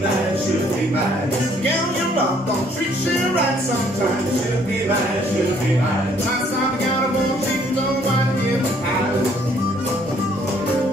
mine. She'll be mine. Girl, you love don't treat you right sometimes. Should be mine, should be mine. Time I got a more cheap, no one here behind.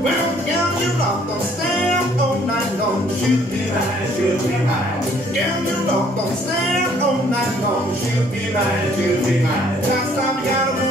Well, girl, you love don't stay all night long. Should be mine, should be mine. Girl, you love don't stay all night long. Should be mine, should be mine. Time I got a more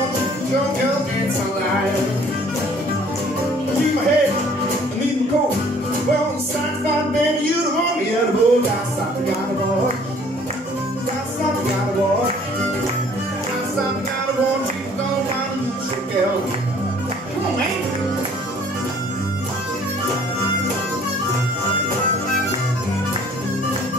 Come on, man.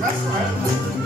That's right.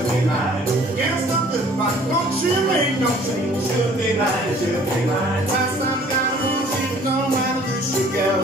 Should be. Girls are good, but don't you make no change. Should be mine, should. Last time I got a woman, she want to lose your girl.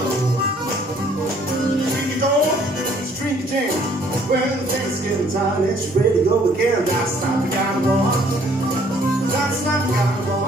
Drink it gold, drink it gin. Well, the day's getting tired, it's ready to go again. Last time I got a. Last time I got a.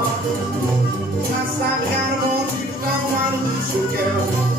Last time I got a woman, she don't want to lose your girl.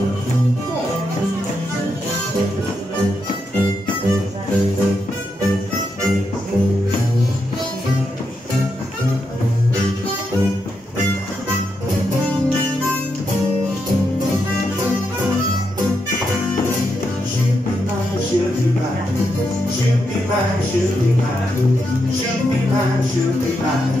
Mine, should be mine. Should be mine, should be mine.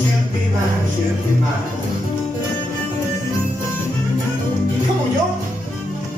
Should be mine, should be mine. Come on, y'all.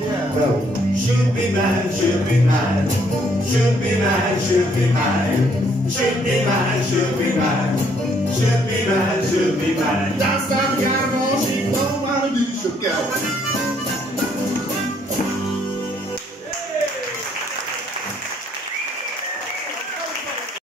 Yeah. Mine, should be mine. Should be mine, should be mine. Should be mine, should be